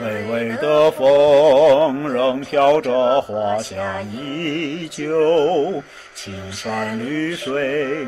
微微的风仍飘着花香依旧，青山绿水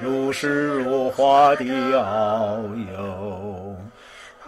如诗如画的遨游。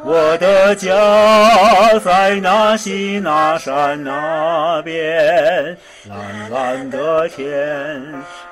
我的家在那西那山那边，蓝蓝的天，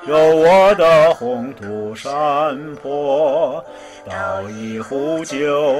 有我的红土山坡，倒一壶酒，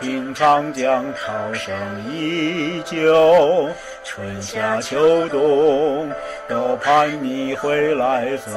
听长江涛声依旧，春夏秋冬都盼你回来走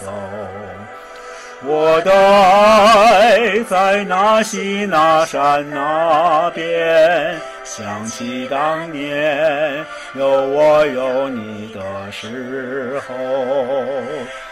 走。我的爱在那西那山那边，想起当年有我有你的时候，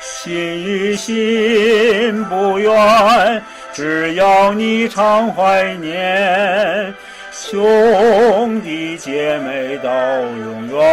心与心不远，只要你常怀念，兄弟姐妹到永远。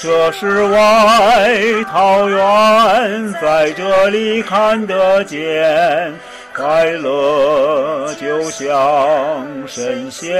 这是外桃源，在这里看得见，快乐就像神仙。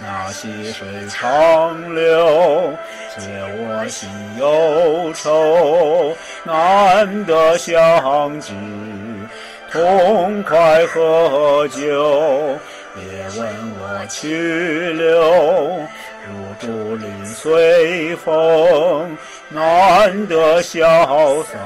那溪水长流，解我心忧愁，难得相聚，痛快喝酒，别问我去留。竹林随风，难得潇洒，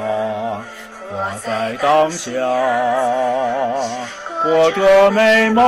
活在当下，过着美梦。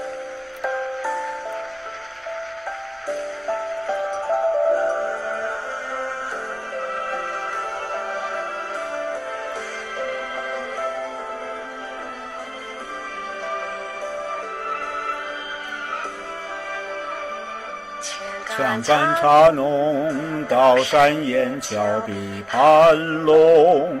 墙干茶浓，到山岩峭壁盘龙，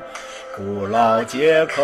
古老街口，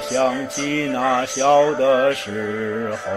想起那小的时候。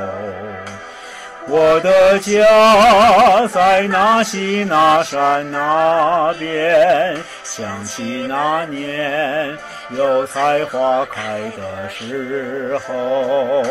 我的家在那西那山那边，想起那年油菜花开的时候，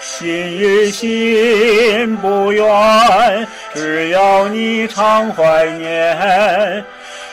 心与心不远，只要你常怀念，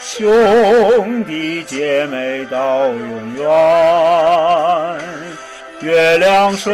兄弟姐妹到永远。月亮水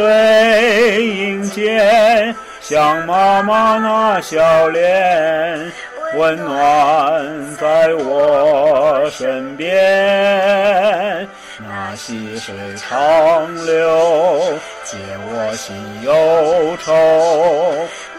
映间。像妈妈那笑脸，温暖在我身边。那溪水长流，解我心忧愁。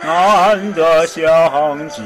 难得相聚，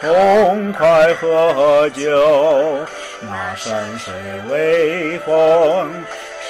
痛快喝酒。那山水微风。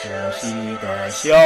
熟悉的笑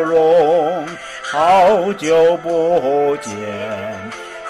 容，好久不见，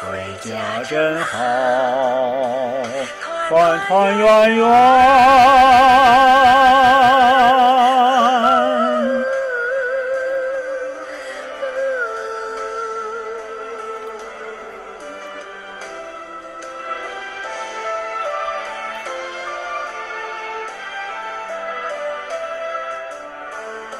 回家真好，团团圆圆。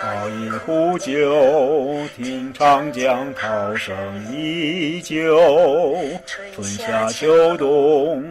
泡一壶酒，听长江涛声依旧。春夏秋冬，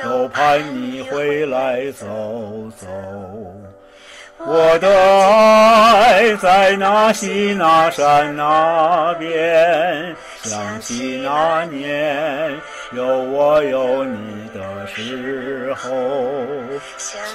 都盼你回来走走。我的爱在那西那山那边，想起那年有我有你的时候，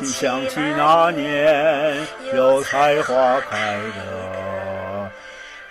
想起那年有菜花开的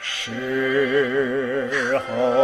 时候。